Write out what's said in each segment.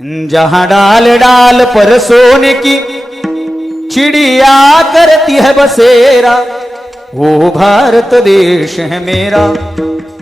जहाँ डाल डाल पर सोने की चिड़िया करती है बसेरा, वो भारत देश है मेरा,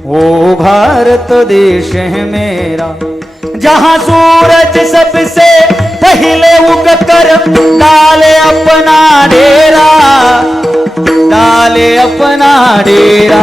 वो भारत देश है मेरा। जहाँ सूरज सबसे पहले उग कर डाले अपना डेरा डाले अपना डेरा,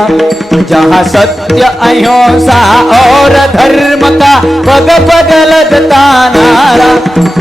जहाँ सत्य अहिंसा और धर्म का पग पग लगता नारा।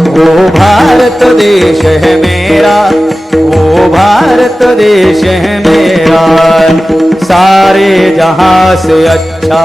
वो भारत देश है मेरा वो भारत देश है मेरा। सारे जहाँ से अच्छा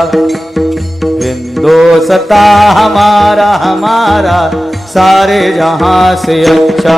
हिंदोसता हमारा हमारा, सारे जहाँ से अच्छा।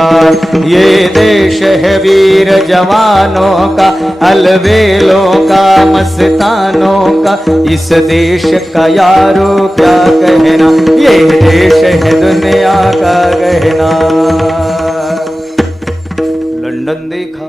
ये देश है वीर जवानों का, अलवेलों का, मस्तानों का। इस देश का यारो क्या कहना? ये देश है दुनिया का गहना। लंदन देखा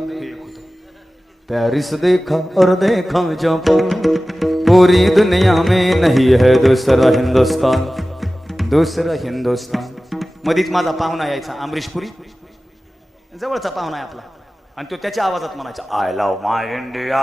पेरिस देखा और देखा जापान पूरी दुनिया में नहीं है दुसरा हिंदुस्तान। दुसरा हिंदुस्तान। मधीच माझा पाहुणा यायचा अमरीशपुरी जवळचा पाहुणा आहे आपला. आणि तो त्याच्या आवाजात म्हणायचा I love my India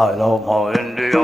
I love my India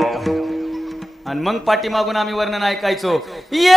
आणि मग पाठीमागून आम्ही वर्णन ऐकायचो ये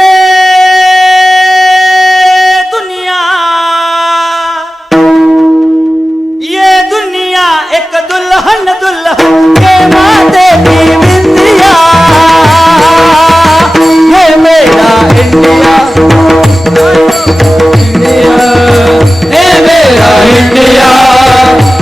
India,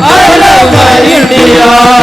I love my India.